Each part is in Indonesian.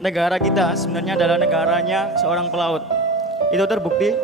negara kita sebenarnya adalah negaranya seorang pelaut. Itu terbukti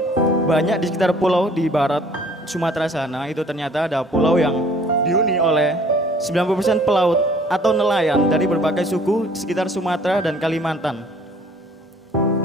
banyak di sekitar pulau di barat Sumatera sana itu ternyata ada pulau yang dihuni oleh 90% pelaut atau nelayan dari berbagai suku sekitar Sumatera dan Kalimantan.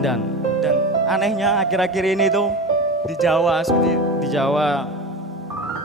Dan dan anehnya akhir-akhir ini tuh di Jawa seperti di Jawa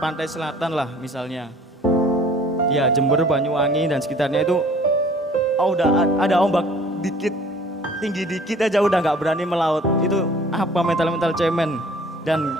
pantai selatan lah misalnya. Ya Jember, Banyuwangi dan sekitarnya itu oh, udah ada ombak dikit tinggi dikit aja udah nggak berani melaut. Itu apa mental-mental cemen? Dan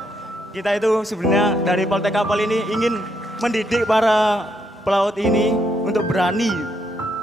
kita itu sebenarnya dari Poltek Kapal ini ingin mendidik para pelaut ini untuk berani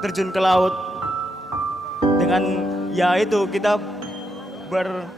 terjun ke laut. Dengan ya itu kita ber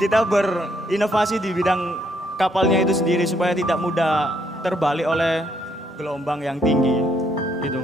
kita berinovasi di bidang kapalnya itu sendiri supaya tidak mudah terbalik oleh gelombang yang tinggi. Itu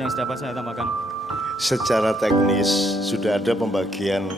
yang dapat saya tambahkan Secara teknis sudah ada pembagian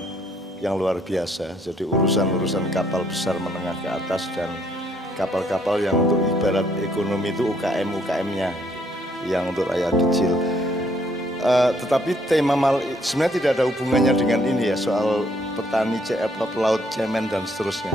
yang luar biasa. Jadi urusan-urusan kapal besar menengah ke atas dan kapal-kapal yang untuk ibarat ekonomi itu UKM UKM-nya yang untuk rakyat kecil. Eh, tetapi tema mal sebenarnya tidak ada hubungannya dengan ini ya soal petani apa, pelaut cemen dan seterusnya.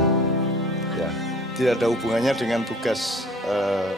Ya, tidak ada hubungannya dengan tugas eh,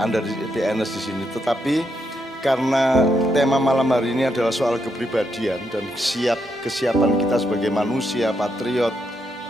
anda di PNS di sini. Tetapi karena tema malam hari ini adalah soal kepribadian dan siap kesiapan kita sebagai manusia patriot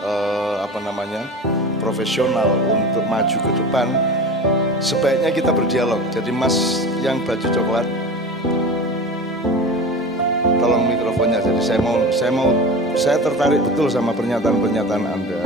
eh, apa namanya profesional untuk maju ke depan sebaiknya kita berdialog. Jadi mas yang baju coklat tolong mikrofonnya. Jadi saya mau saya mau saya tertarik betul sama pernyataan-pernyataan anda.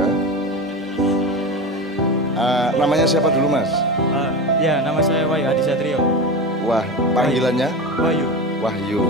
Eh, namanya siapa dulu mas? Eh, ya nama saya Wahyu Adi Satrio wah panggilannya Wahyu Wahyu.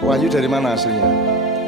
Wahyu dari mana aslinya?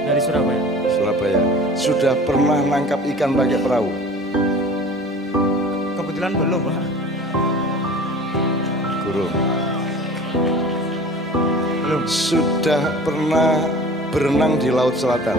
dari Surabaya Surabaya. Sudah pernah nangkap ikan pakai perahu? kebetulan belum Pak. Guru. belum Sudah pernah berenang di Laut Selatan?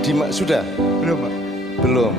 Di ma- sudah? belum Pak. Belum.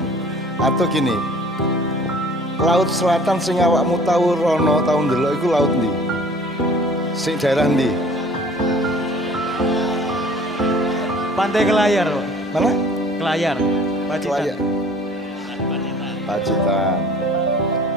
Atau gini, Laut Selatan sing awakmu tahu rono tahun dulu itu laut ndi? Sing daerah ndi? pantai Kelayar Pak. Mana? Kelayar Pacitan. Pacitan.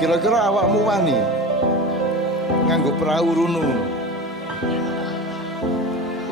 Kira-kira awakmu wani nganggo perahu runu.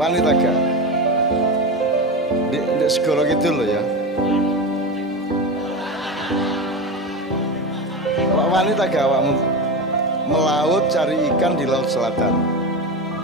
Wani ta gak? Di, di segoro gitu loh ya. Awak wani ta gak awakmu melaut cari ikan di laut selatan?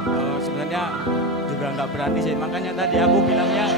Oh, sebenarnya juga nggak berani sih makanya tadi aku bilangnya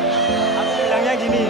aku bilangnya gini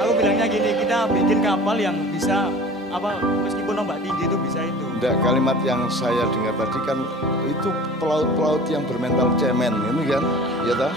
aku bilangnya gini kita bikin kapal yang bisa apa meskipun ombak tinggi itu bisa itu Enggak, kalimat yang saya dengar tadi kan itu pelaut-pelaut yang bermental cemen ini kan, ya toh?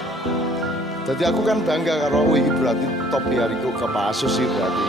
Jadi aku kan bangga kalau ini berarti top ya Riko Kapasus sih berarti.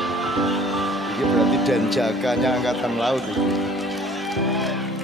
Ini berarti dan jaganya angkatan laut itu.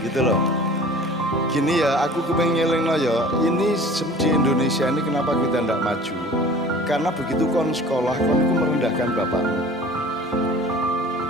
Gitu loh. Gini ya, aku kepengen ngeling ya, ini di Indonesia ini kenapa kita tidak maju? Karena begitu kon sekolah, kon itu merendahkan bapakmu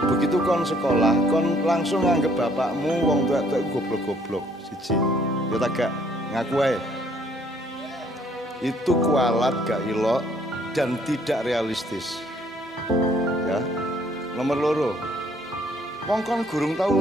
begitu kon sekolah kon langsung nganggep bapakmu wong tua tua goblok-goblok siji ya tak gak ngaku itu kualat gak ilok dan tidak realistis nomor loro wong kon gurung tahu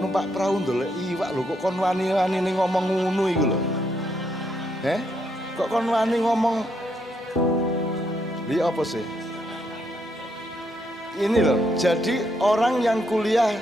numpak perahu ndolek iwak lho kok kon wani-wani ngomong ngono iku lho eh kok kon wani ngomong Iya apa sih? ini loh, jadi orang yang kuliah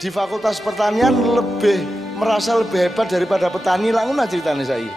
di Fakultas Pertanian lebih merasa lebih hebat daripada petani langsung ceritanya saya.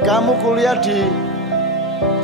Kamu kuliah di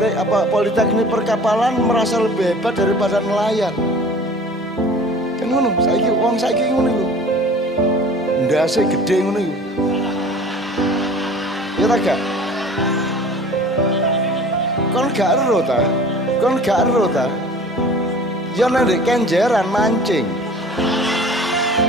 te- apa Politeknik Perkapalan merasa lebih hebat daripada nelayan. Ngono, saiki wong saiki ngono iku. Ndase gede ngono iku. Ya ta gak? Kon gak ero ta? Kon gak ero ta? Ya nang kenjeran mancing.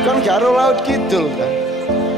Kon gak ero laut kidul ta?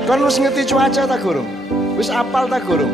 Kon wis ngerti cuaca ta gurung? Wis apal ta gurung?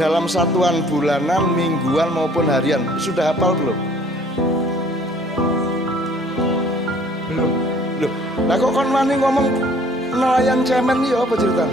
Dalam satuan bulanan, mingguan maupun harian sudah hafal belum? Lah kok kon wani ngomong nelayan cemen ya apa ceritanya?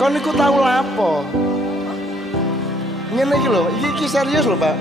Kon niku tahu lapo? Ngene iki lho, iki, iki serius lho, Pak.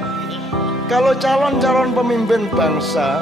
Kalau calon-calon pemimpin bangsa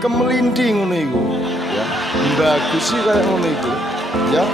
kemelindi ngono iku, ya. Bagus sih kayak ngono iku, ya.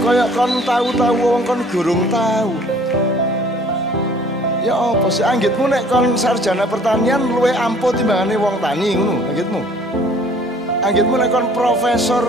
Kayak kon tahu-tahu wong kon gurung tahu. Ya apa sih anggitmu nek kon sarjana pertanian luwe ampuh timbangane wong tani ngono, anggitmu. Anggitmu nek kon profesor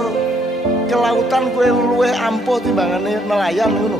kelautan kue luwe ampuh timbangane nelayan ngono.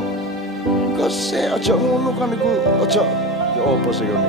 Engko sih aja ngono kan iku aja ya apa sih ngono.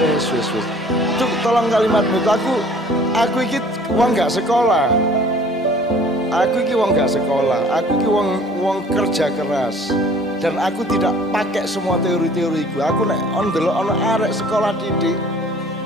Wes wes wes. Tuh tolong kalimatmu aku aku iki wong gak sekolah. Aku iki wong gak sekolah, aku iki wong wong kerja keras. Dan aku tidak pakai semua teori-teori iku. Aku nek on delok ana arek sekolah didik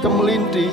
kemelindi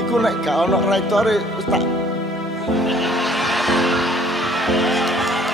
iku nek gak ono rektore tak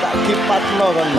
tak kipatno kan.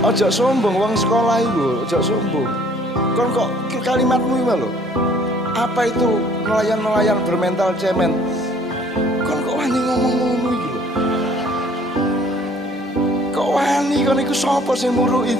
Ojo sombong wong sekolah iku, ojo sombong. Kon kok kalimatmu iki lho. Apa itu nelayan-nelayan bermental cemen? Kon kok wani ngomong ngono lho. Kok wani kon iku sapa sing muruki?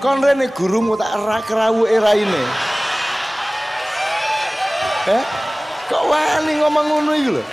Kon rene gurumu tak ra kerawuke raine. Eh? Kok wani ngomong ngono iki lho?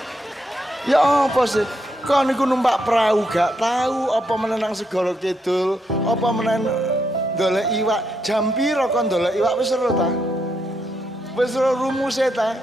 Ya apa sih? Kau niku numpak perahu gak tahu apa menenang segoro kidul, apa menen dolek iwak. Jam piro kon dolek iwak wis ta? Wis rumuse ta?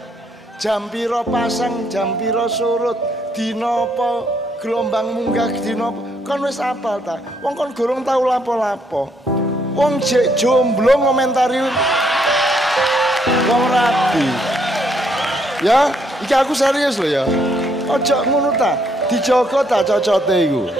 Jam piro pasang, jam piro surut, dina apa gelombang munggah dina apa? Kon wis apal ta? Wong kon gorong tahu lapo-lapo. Wong jek jomblo ngomentari wong rabi. Ya, iki aku serius loh ya. Ojo ngono ta, dijogo ta cocote iku.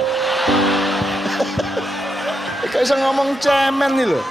Kayak iso ngomong cemen nih lho.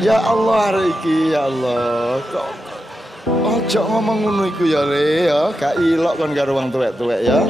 Ya Allah iki, ya Allah. Kok ojo ngomong ngono iku ya le ya, gak ilok kon karo wong tuwek-tuwek ya.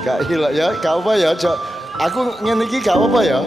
Gak ilok ya, gak apa ya, ojo. Aku ngene iki gak apa ya.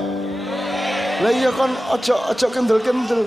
Lah iya kon ojo ojo kendel-kendel.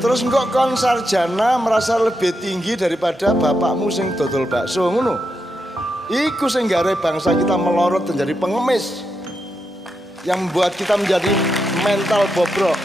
Terus engkau kon sarjana merasa lebih tinggi daripada bapakmu sing dodol bakso ngono. Iku sing gare bangsa kita melorot menjadi pengemis. Yang membuat kita menjadi mental bobrok.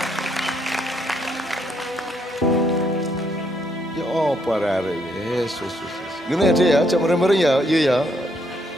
Ya apa arek Yesus Yesus. Ngene ya, Dek, ya, cek mereng-mereng ya, iya ya.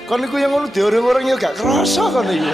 Kon iku yang ngono dioreng-oreng ya gak kerasa kon iku.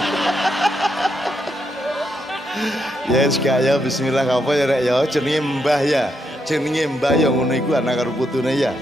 Yes gak ya bismillah apa ya rek ya jenenge mbah ya. Jenenge mbah ya iku anak karo putune ya.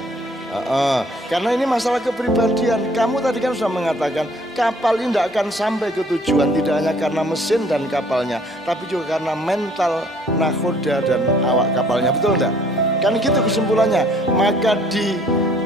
Heeh. Karena ini masalah kepribadian. Kamu tadi kan sudah mengatakan kapal ini tidak akan sampai ke tujuan tidak hanya karena mesin dan kapalnya, tapi juga karena mental nakoda dan awak kapalnya. Betul enggak? Kan gitu kesimpulannya. Maka di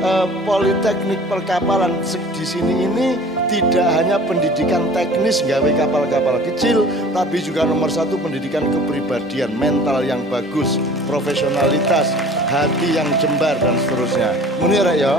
eh, Politeknik Perkapalan di sini ini tidak hanya pendidikan teknis gawe kapal-kapal kecil, tapi juga nomor satu pendidikan kepribadian, mental yang bagus, profesionalitas, hati yang jembar dan seterusnya. Ngono ya ya.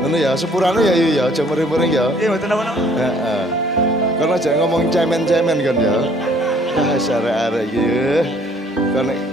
Ngono ya, sepurane ya iya ya, aja mereng-mereng ya. Iya, betul apa Heeh. Karena jangan ngomong cemen-cemen kan ya. Ah, arek-arek iki. ya.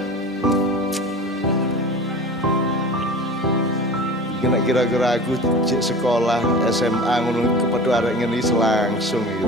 Kena kira-kira aku cek sekolah SMA ngono kepada arek ngene langsung iki.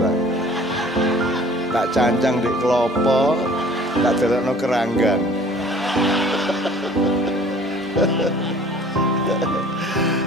Tak cancang di kelopo, tak delokno keranggan.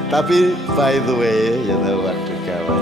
tapi by the way, ya tahu waduh kawan.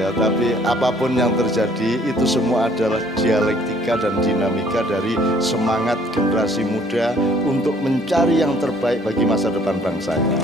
Ya, tapi apa pun yang terjadi itu semua adalah dialektika dan dinamika dari semangat generasi muda untuk mencari yang terbaik bagi masa depan bangsanya.